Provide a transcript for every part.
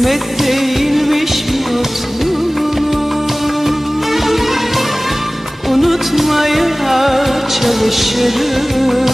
Kısmet değilmiş mutluluğum. Unutmaya çalışırım.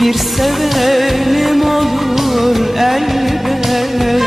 Bir sevenim olur elbet.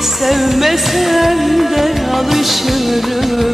Sevmesen de alışırım.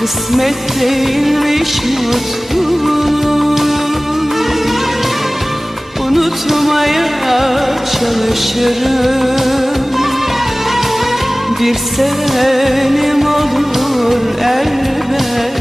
Kısmet değilmiş mutluluğum Unutmaya çalışırım. Bir sevenim olur elbet.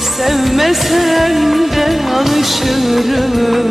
Sevmesen de alışırım.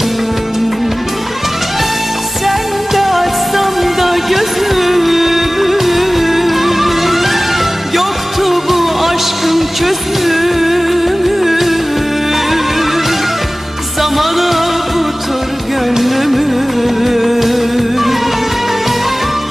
Sen de açsam da gözümü Yoktu bu aşkın çözümü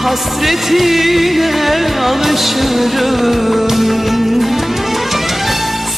Hasretine alışırım.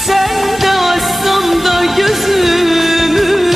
Sen de açsam da gözümü.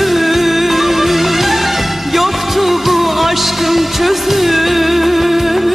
Yoktu bu aşkın çözümü.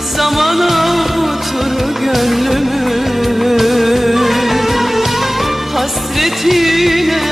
Zamana avutur gönlümü. Hasretine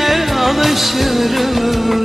alışırım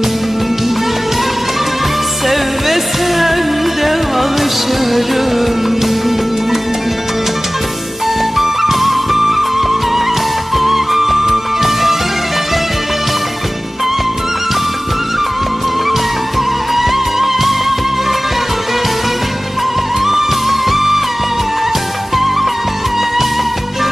alışırım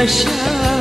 nasıl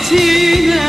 Hasretine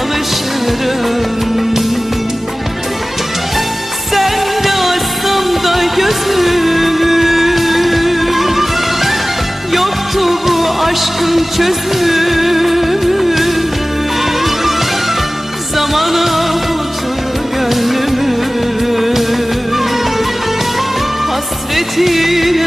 alışırım. Sen de açsam da gözümü Yoktu bu aşkın çözümü. Zamana avutur gönlümü Hasretine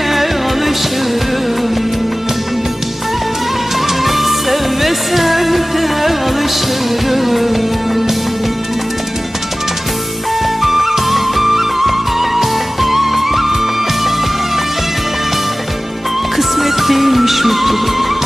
Kısmet değilmiş mutluluk.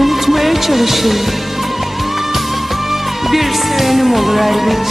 Unutmaya çalışırım. Bir sevenim olur elbet.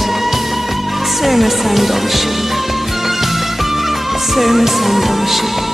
Sevmesen de Sevmesen de